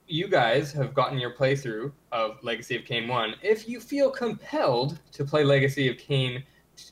you guys have gotten your playthrough of Legacy of Kain 1, if you feel compelled to play Legacy of Kain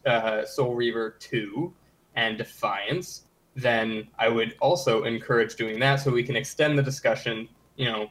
uh, Soul Reaver 2 and Defiance, then I would also encourage doing that so we can extend the discussion, you know,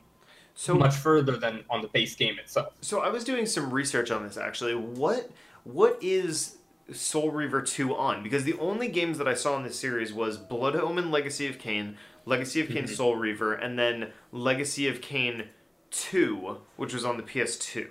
So much further than on the base game itself. So I was doing some research on this actually. What what is Soul Reaver 2 on? Because the only games that I saw in this series was Blood Omen Legacy of Kain, Legacy of Kain. Soul Reaver, and then Legacy of Kain 2, which was on the PS2.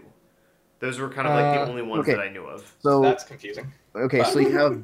Those were kind of like the Uh, only ones okay. that I knew of. So That's confusing. okay, so you have.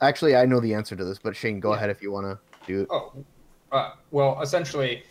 Actually, I know the answer to this, but Shane, go ahead if you want to do it. Oh, uh, well, essentially,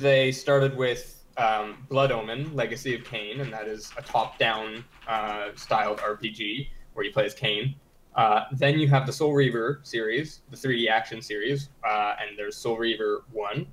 they started with um, Blood Omen, Legacy of Kain, and that is a top-down uh, styled RPG where you play as Kain. Uh, then you have the Soul Reaver series, the 3D action series, uh, and there's Soul Reaver 1,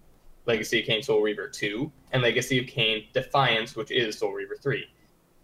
Legacy of Kain Soul Reaver 2, and Legacy of Kain Defiance, which is Soul Reaver 3.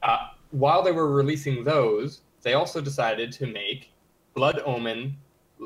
Uh, while they were releasing those, they also decided to make Blood Omen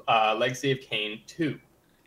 uh, Legacy of Kain 2,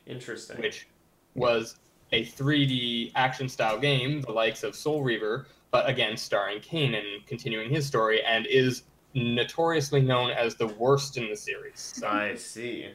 Interesting. which was a 3D action style game, the likes of Soul Reaver, but again starring Kain and continuing his story, and is notoriously known as the worst in the series. I see.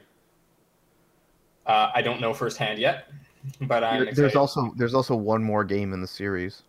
Uh, I don't know firsthand yet, but I'm There- excited. there's also there's also one more game in the series.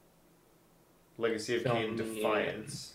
Legacy of Kain Film, Defiance.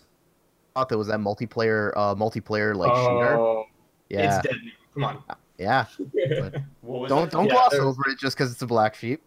I thought there was that multiplayer uh multiplayer like shooter. oh, Yeah, it's dead now. Come on. yeah. What was Don't it? don't Yeah, gloss there- over it just because it's a black sheep.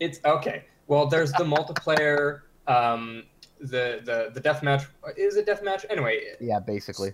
It's okay. Well, there's the multiplayer, um, the the the deathmatch. Is it deathmatch? Anyway, Yeah, basically.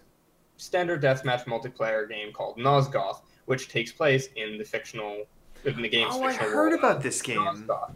standard deathmatch multiplayer game called Nosgoth, which takes place in the fictional in the game's Oh, I fictional heard world about this game. Nosgoth.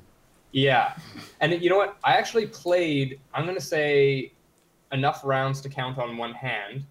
Yeah, and you know what? I actually played. I'm gonna say enough rounds to count on one hand,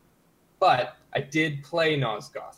but I did play Nosgoth.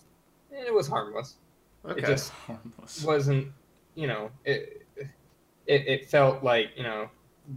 And It was harmless. Okay. It just Harmless. wasn't. You know, it, it it felt like you know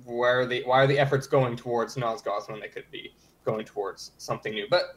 where are the why are the efforts going towards Nosgoth when they could be going towards something new? But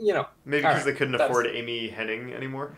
you know, Maybe because right, they couldn't that's- afford Amy Hennig anymore.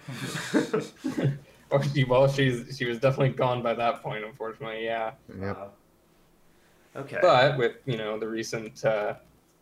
or she well she's she was definitely gone by that point, unfortunately. Yeah. Yep. Wow. Okay. But with you know the recent uh,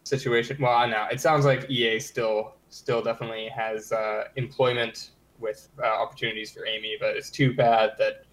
situation, well, no, it sounds like EA still still definitely has uh, employment with uh, opportunities for Amy, but it's too bad that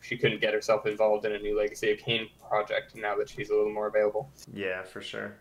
she couldn't get herself involved in a new Legacy of Kain project now that she's a little more available. Yeah, for sure.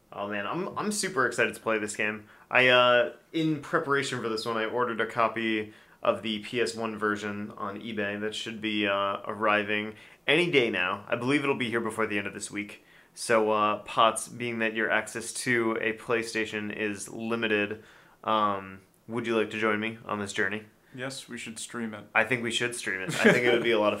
Oh man, I'm I'm super excited to play this game. I uh in preparation for this one, I ordered a copy of the PS1 version on eBay that should be uh, arriving any day now. I believe it'll be here before the end of this week. So uh, Potts, being that your access to a PlayStation is limited, um, would you like to join me on this journey? Yes, we should stream it. I think we should stream it. I think it would be a lot of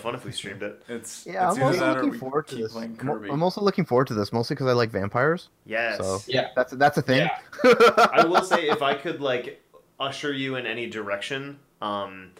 fun if we streamed it. It's Yeah, it's I'm also looking forward to this. I'm Kirby. I'm also looking forward to this, mostly because I like vampires. Yes. So Yeah. that's that's a thing. Yeah. I will say if I could like usher you in any direction, um,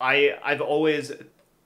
I I've always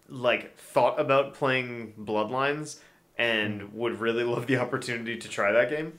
like thought about playing Bloodlines and would really love the opportunity to try that game.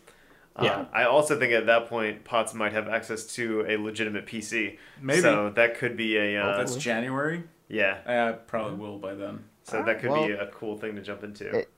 Yeah. I also think at that point Potts might have access to a legitimate PC. Maybe. So that could be a oh, uh, that's January. yeah. I probably will by then. So that could Well- be a cool thing to jump into. It-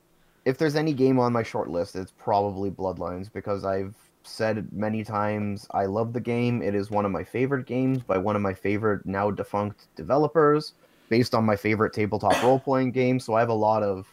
if there's any game on my short list, it's probably Bloodlines because I've said many times I love the game. It is one of my favorite games by one of my favorite now defunct developers, based on my favorite tabletop role playing game. So I have a lot of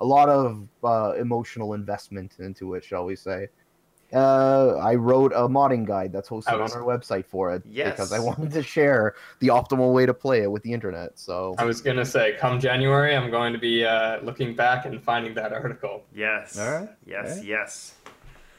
a lot of uh, emotional investment into it, shall we say. Uh, I wrote a modding guide that's hosted was- on our website for it yes. because I wanted to share the optimal way to play it with the internet. So I was gonna say, come January, I'm going to be uh, looking back and finding that article. yes. Alright, Yes. alright. Yes.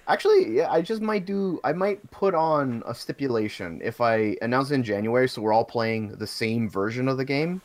Actually, yeah, I just might do. I might put on a stipulation if I announce it in January, so we're all playing the same version of the game.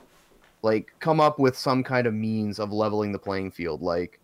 Like, come up with some kind of means of leveling the playing field. Like,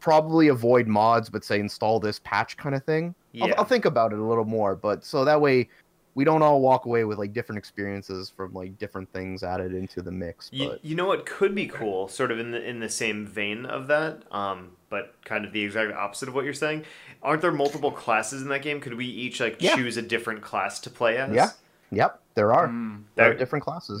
probably avoid mods, but say install this patch kind of thing. Yeah. I'll, I'll think about it a little more, but so that way we don't all walk away with like different experiences from like different things added into the mix. You, But you know what could be cool, sort of in the in the same vein of that, um, but kind of the exact opposite of what you're saying. Aren't there multiple classes in that game? Could we each like Yeah. choose a different class to play as? Yeah. yep, there are. Mm. There are different classes.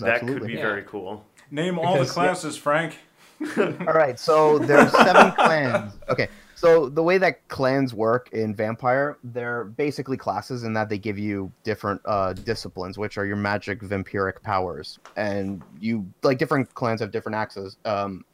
That absolutely. could be Yeah. very cool. Name all the Because, yeah. classes, Frank. All right, so there's seven clans. Okay, so the way that clans work in Vampire, they're basically classes in that they give you different uh, disciplines, which are your magic vampiric powers, and you like different clans have different access, um,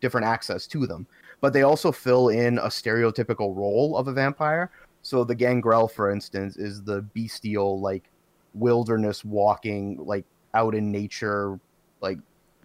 different access to them, but they also fill in a stereotypical role of a vampire. So the Gangrel, for instance, is the bestial, like wilderness walking, like out in nature, like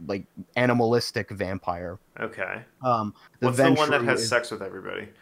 like animalistic vampire. Okay. Um, the What's the one that has is- sex with everybody?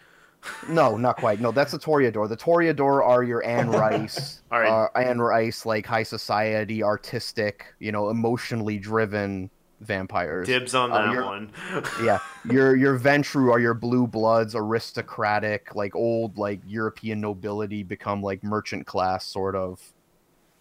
No, not quite. No, that's the Toreador. The Toreador are your Anne Rice, All right. uh, Anne Rice, like high society, artistic, you know, emotionally driven vampires. Dibs on Oh, that you're- one. yeah, your your Ventrue are your blue bloods, aristocratic, like old like European nobility become like merchant class sort of,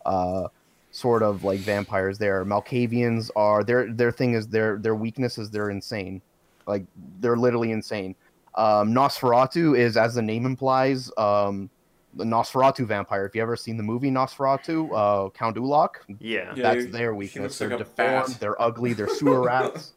uh, sort of like vampires. There, Malkavians are their their thing is their their weakness is they're insane, like they're literally insane. Um, Nosferatu is, as the name implies, um, the Nosferatu vampire. If you ever seen the movie Nosferatu, uh, Count Orlok, yeah. Yeah, that's he- their weakness. They're like deformed, they're ugly, they're sewer rats.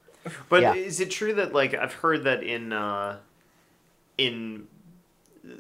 But Yeah. is it true that like I've heard that in uh, in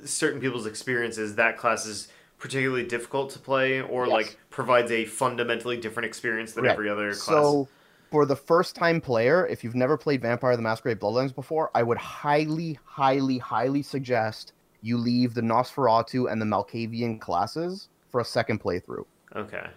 certain people's experiences that class is particularly difficult to play or Yes. like provides a fundamentally different experience than Right. every other class? So, for the first time player, if you've never played Vampire the Masquerade Bloodlines before, I would highly, highly, highly suggest you leave the Nosferatu and the Malkavian classes for a second playthrough. okay.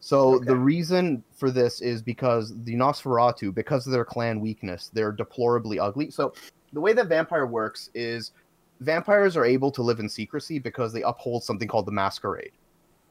So Okay. the reason for this is because the Nosferatu, because of their clan weakness, they're deplorably ugly. So the way that vampire works is vampires are able to live in secrecy because they uphold something called the masquerade.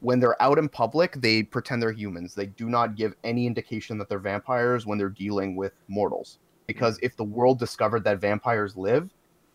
When they're out in public, they pretend they're humans. They do not give any indication that they're vampires when they're dealing with mortals. Because if the world discovered that vampires live,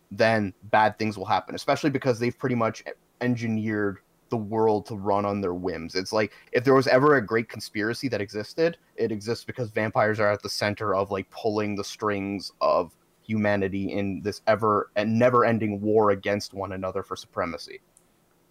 then bad things will happen, especially because they've pretty much engineered the world to run on their whims. It's like if there was ever a great conspiracy that existed, it exists because vampires are at the center of like pulling the strings of humanity in this ever and never ending war against one another for supremacy.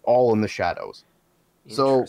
All in the shadows. So-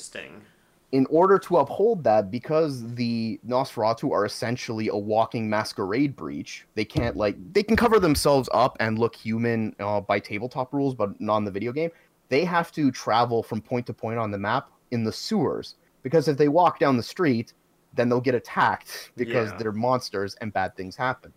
In order to uphold that, because the Nosferatu are essentially a walking masquerade breach, they can't like they can cover themselves up and look human uh, by tabletop rules, but not in the video game. They have to travel from point to point on the map in the sewers because if they walk down the street, then they'll get attacked because Yeah. they're monsters and bad things happen.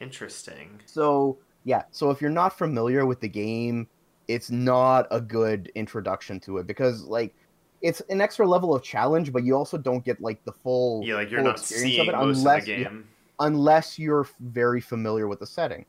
Interesting. So yeah, so if you're not familiar with the game, it's not a good introduction to it because like it's an extra level of challenge, but you also don't get like the full Yeah, like you're full not experience seeing of it unless of the game. unless you're very familiar with the setting.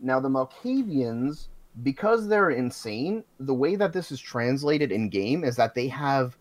Now the Malkavians, because they're insane, the way that this is translated in game is that they have,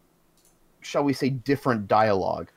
shall we say, different dialogue.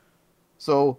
So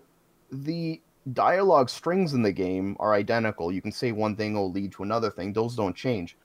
the dialogue strings in the game are identical. You can say one thing will lead to another thing; those don't change.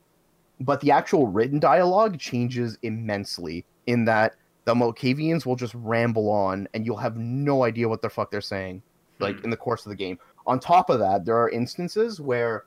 But the actual written dialogue changes immensely in that the Malkavians will just ramble on, and you'll have no idea what the fuck they're saying like in the course of the game. On top of that, there are instances where,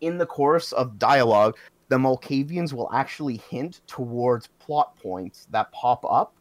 in the course of dialogue, the Malkavians will actually hint towards plot points that pop up.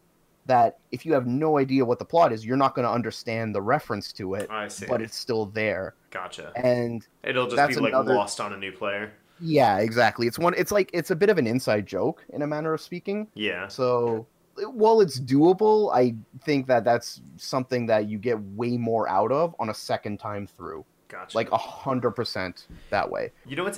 That if you have no idea what the plot is, you're not going to understand the reference to it, I see. but it's still there. Gotcha. And It'll just be like another- lost on a new player. yeah, exactly. It's one. It's like it's a bit of an inside joke in a manner of speaking. Yeah. So while it's doable, I think that that's something that you get way more out of on a second time through. Gotcha. like a hundred percent that way. You know what's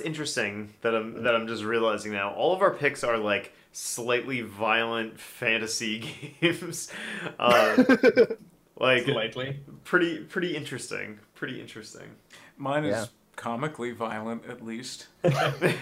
interesting that I'm that I'm just realizing now? All of our picks are like slightly violent fantasy games. Uh, like Slightly. pretty pretty interesting. Pretty interesting. Mine is Yeah. comically violent, at least.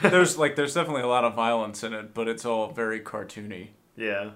there's like there's definitely a lot of violence in it, but it's all very cartoony. Yeah.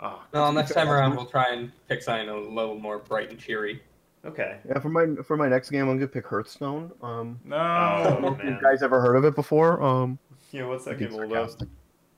Oh, Well, next time around we'll try and pick something a little more bright and cheery. okay. Yeah, for my for my next game, I'm gonna pick Hearthstone. Um, No. Oh, have you guys ever heard of it before? Um, Yeah, what's that game all about?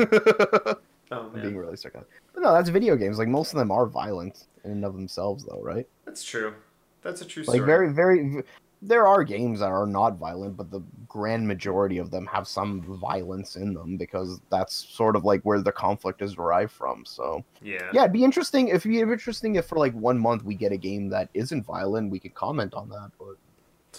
Oh I'm being man, really sarcastic. But no, that's video games. Like most of them are violent in and of themselves, though, right? that's true. That's a true story. Like story. very, very. There are games that are not violent, but the grand majority of them have some violence in them because that's sort of like where the conflict is derived from. So yeah. yeah, it'd be interesting if it'd be interesting if for like one month we get a game that isn't violent. We could comment on that, but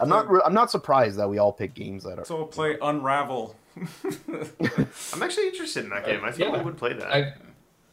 I'm not. Re- I'm not surprised that we all pick games that are. So we'll play Unravel. I'm actually interested in that game. I totally Yeah. I would play that. I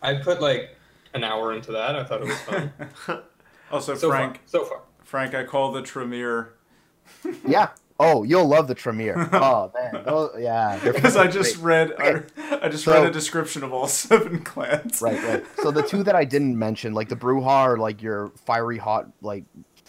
I put like an hour into that. I thought it was fun. also, so Frank, far, so far. Frank, I call the Tremere Yeah. Oh, you'll love the Tremere. Oh man. Oh yeah. because I just great. read I, I just So- read a description of all seven clans. Right, right. So the two that I didn't mention, like the Brujah, are like your fiery hot, like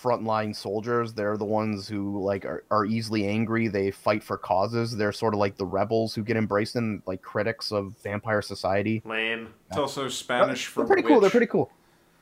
frontline soldiers. They're the ones who like are, are easily angry. They fight for causes. They're sort of like the rebels who get embraced in like critics of vampire society. Lame. It's also Spanish for They're pretty witch. cool. They're pretty cool.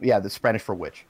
Yeah, the Spanish for witch.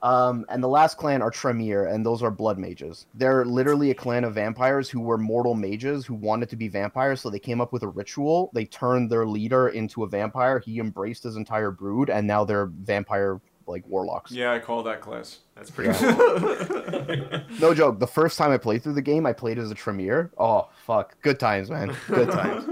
Um, and the last clan are Tremere, and those are blood mages. They're literally a clan of vampires who were mortal mages who wanted to be vampires, so they came up with a ritual. They turned their leader into a vampire. He embraced his entire brood, and now they're vampire like warlocks. Yeah, I call that class. That's pretty Yeah. cool. No joke. The first time I played through the game, I played as a Tremere. Oh fuck, good times, man. Good times.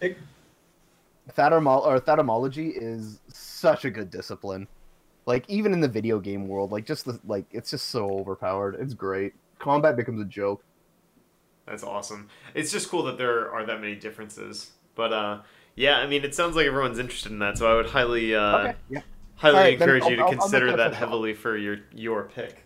Thathermol or Thathermology is such a good discipline. Like even in the video game world, like just the like it's just so overpowered. It's great. Combat becomes a joke. That's awesome. It's just cool that there are that many differences. But uh, yeah, I mean, it sounds like everyone's interested in that, so I would highly, uh, okay. Yeah. Highly then encourage I'll- you to I'll- I'll consider that official. heavily for your your pick.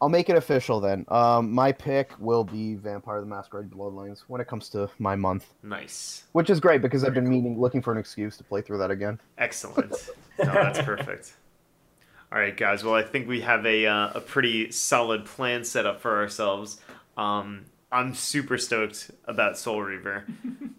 I'll make it official then. Um, my pick will be Vampire the Masquerade Bloodlines when it comes to my month, Nice, which is great because I've been meaning looking for an excuse to play through that again. excellent. no, that's perfect. All right, guys. Well, I think we have a uh, a pretty solid plan set up for ourselves. Um, I'm super stoked about Soul Reaver.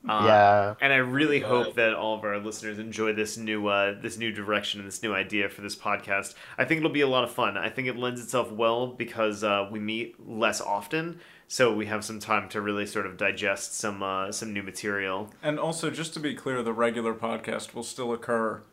Uh, yeah. and I really hope that all of our listeners enjoy this new uh, this new direction and this new idea for this podcast. I think it'll be a lot of fun. I think it lends itself well because uh, we meet less often, so we have some time to really sort of digest some uh, some new material. And also, just to be clear, the regular podcast will still occur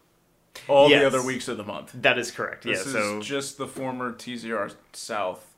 all Yes. the other weeks of the month. That is correct. This yeah, is so just the former TZR South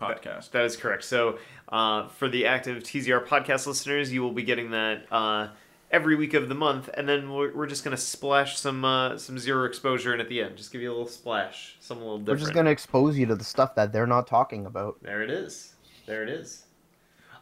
podcast. that is correct. So uh, for the active TZR podcast listeners, you will be getting that. Uh, Every week of the month, and then we're, we're just gonna splash some uh, some zero exposure in at the end. Just give you a little splash, some a little We're just gonna expose you to the stuff that they're not talking about. There it is. There it is.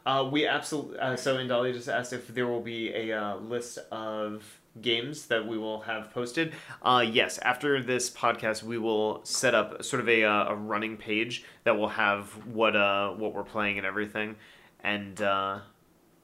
Uh, we absolutely. Uh, so Indalia just asked if there will be a uh, list of games that we will have posted. Uh, yes, after this podcast, we will set up sort of a, uh, a running page that will have what uh, what we're playing and everything, and uh,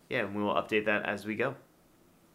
yeah, we will update that as we go.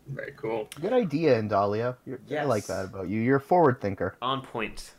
Very cool. Good idea, Indalia. You're, I like that about you. You're a forward thinker. On point.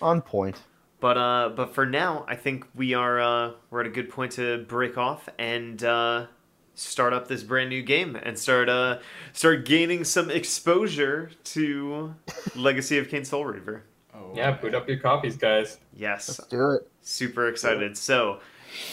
On point. But uh, but for now, I think we are uh, we're at a good point to break off and uh, start up this brand new game and start uh, start gaining some exposure to Legacy of Kain Soul Reaver. Oh, Yeah, boot up your copies, guys. Yes, Let's do it. super excited. So,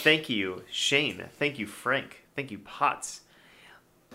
thank you, Shane. Thank you, Frank. Thank you, Potts.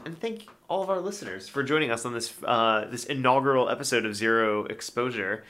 And thank all of our listeners for joining us on this uh, this inaugural episode of Zero Exposure.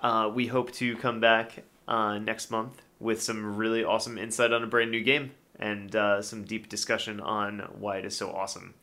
Uh, we hope to come back uh, next month with some really awesome insight on a brand new game and uh, some deep discussion on why it is so awesome.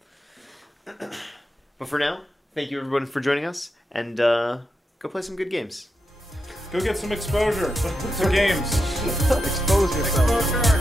but for now, thank you everyone for joining us, and uh, go play some good games. Go get some exposure to games. Expose yourself. Exposure.